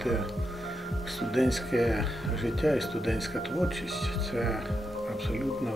сказати, студентське життя і студентська творчість це абсолютно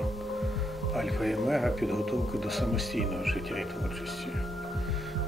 альфа і омега підготовки до самостійного життя і творчості.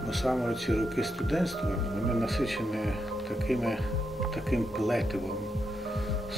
Бо саме ці роки студентства вони насичені такими, таким плетивом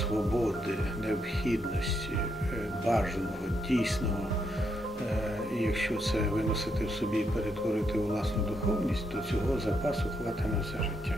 свободи, необхідності, е, бажаного, дійсного. Е, І якщо це виносити в собі і перетворити у власну духовність, то цього запасу хватить на все життя.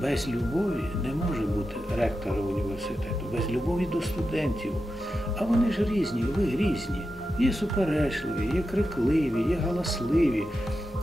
Без любові не може бути ректора університету, без любові до студентів. А вони ж різні, ви різні. Є суперечливі, є крикливі, є галасливі,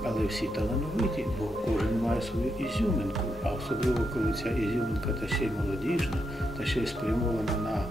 але всі талановиті, бо кожен має свою ізюминку, а особливо коли ця ізюминка та ще й молодіжна, та ще й спрямована на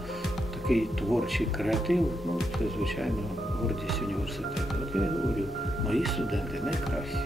такий творчий креатив, ну це звичайно гордість університету. От я говорю, мої студенти найкращі.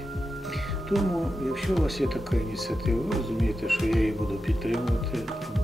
Тому, якщо у вас є така ініціатива, ви розумієте, що я її буду підтримувати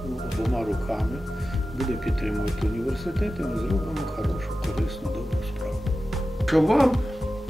ну, обома руками, буду підтримувати університет, і ми зробимо хорошу, корисну, добру справу. що вам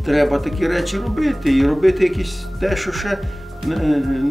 треба такі речі робити і робити якісь те, що ще не,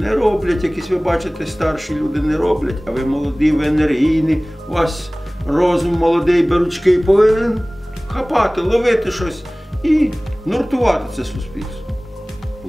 не роблять, якісь ви бачите, старші люди не роблять, а ви молоді, ви енергійні, у вас розум молодий, беручки повинен хапати, ловити щось і нуртувати це суспільство.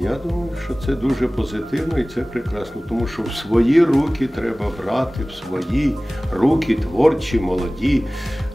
Я думаю, що це дуже позитивно і це прекрасно, тому що в свої руки треба брати, в свої руки творчі, молоді,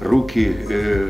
руки е,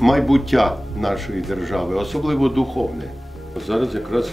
майбуття нашої держави, особливо духовне. Зараз якраз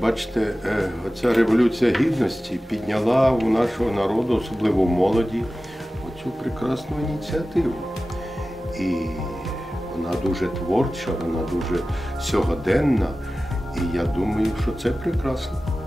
бачите, е, оця революція гідності підняла у нашого народу, особливо в молоді, оцю прекрасну ініціативу. І вона дуже творча, вона дуже сьогоденна. І я думаю, що це прекрасно.